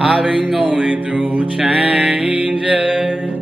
I've been going through changes.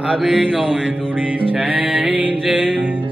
I've been going through these changes.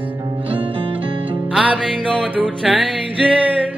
I've been going through changes.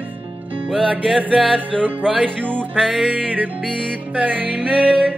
Well, I guess that's the price you pay to be famous.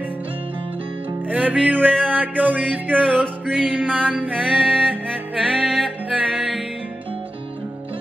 Everywhere I go, these girls scream my name.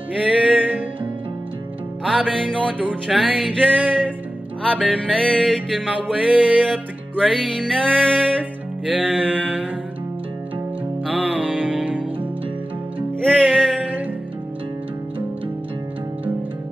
Yeah. I've been going through changes. I've been making my way up to greatness. Yeah. Um. Yeah.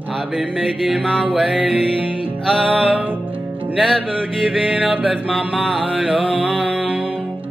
I've been making my way up. Never giving up as my motto.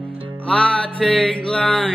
I take life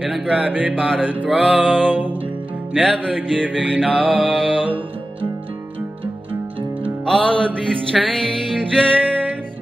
and I grab it by the throat. Never giving up all of these changes.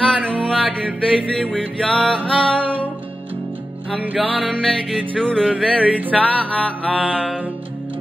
I know I can face it with y'all. I'm gonna make it to the very top.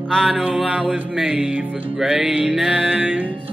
I know I was made for greatness.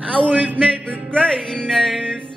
I was made for greatness.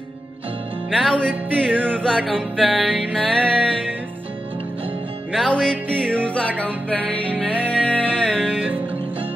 Now it feels like I'm famous. Now it feels like I'm famous.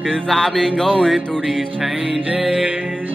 Cause I've been going through these changes.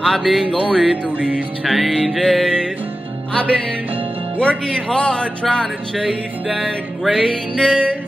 I've been going through these changes. I've been working hard trying to chase that greatness.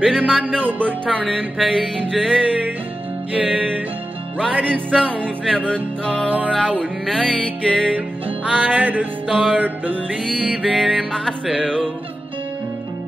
Been in my notebook turning pages. Yeah. Writing songs, never thought I would make it. I had to start believing in myself.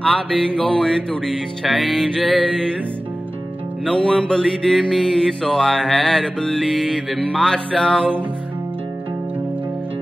I've been going through these changes. No one believed in me, so I had to believe in myself.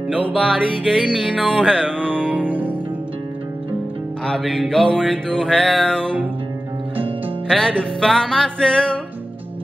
Nobody gave me no help. I've been going through hell. Had to find myself,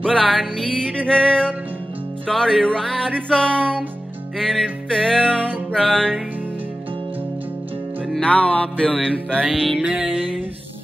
but I needed help. Started writing songs, and it felt right. But now I'm feeling famous.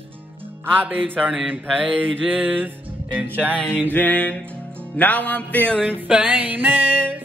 I've been turning pages and changing. Now I'm feeling famous.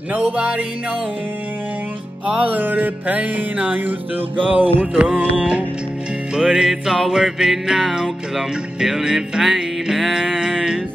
Nobody knows all of the pain I used to go through. But it's all worth it now, cause I'm feeling famous.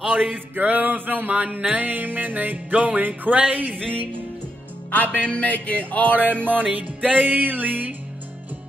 All these girls know my name and they going crazy. I've been making all that money daily.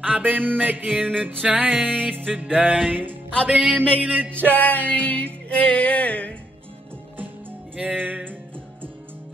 I've been making a change today. I've been making a change, yeah. Yeah.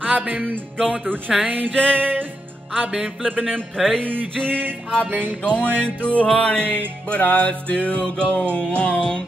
I've been going through changes. I've been flipping them pages. I've been going through heartache, but I still go on.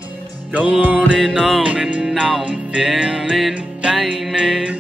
Go on and on, and I'm feeling famous.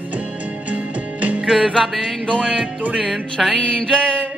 Cause I've been going through them changes.